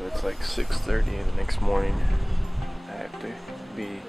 so it's like 6.30 the next morning. I have to be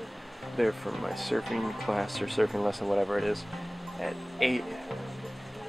there for my surfing class or surfing lesson, whatever it is, at 8.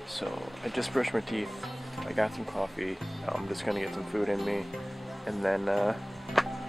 So I just brushed my teeth, I got some coffee, I'm just gonna get some food in me, and then uh,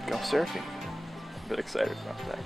go surfing. A bit excited about that.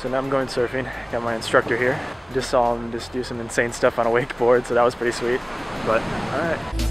So now I'm going surfing. Got my instructor here. Just saw him just do some insane stuff on a wakeboard, so that was pretty sweet. But all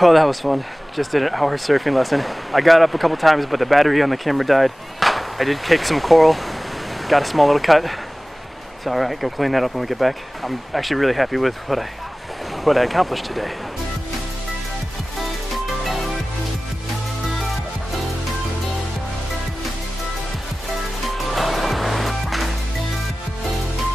Oh, that was fun. Just did an hour surfing lesson. I got up a couple times, but the battery on the camera died. I did kick some coral, got a small little cut. It's all right, go clean that up when we get back. I'm actually really happy with what I, what I accomplished today.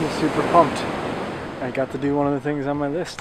I'm super pumped. I got to do one of the things on my list.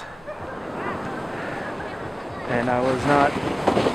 And I was not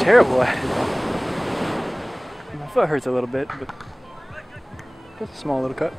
terrible at it. My foot hurts a little bit, but just a small little cut.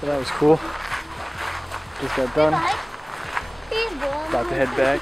So that was cool. Just got done. About to head back.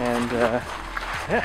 And uh, yeah,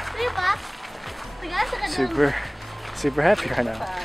super, super happy right now.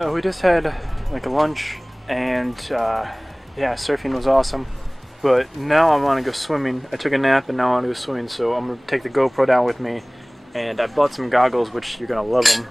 Uh, we just had like a lunch and uh, yeah, surfing was awesome. But now I want to go swimming. I took a nap and now I want to go swimming. So I'm gonna take the GoPro down with me. And I bought some goggles, which you're gonna love them.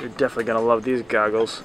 You're definitely gonna love these goggles.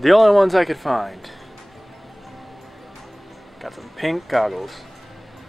The only ones I could find. Got some pink goggles.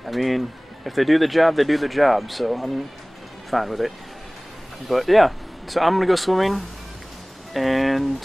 I mean, if they do the job, they do the job, so I'm fine with it. But yeah, so I'm gonna go swimming and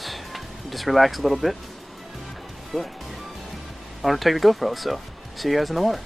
just relax a little bit. But I'm gonna take the GoPro, so see you guys in the water.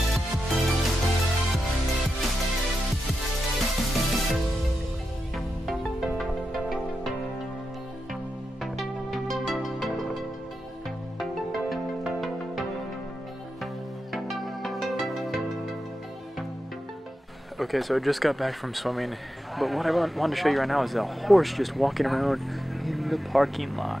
Okay, so I just got back from swimming, but what I want, wanted to show you right now is a horse just walking around in the parking lot.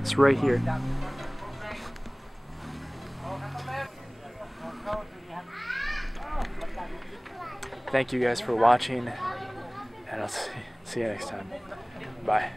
It's right here. Thank you guys for watching, and I'll see, see you next time. Bye.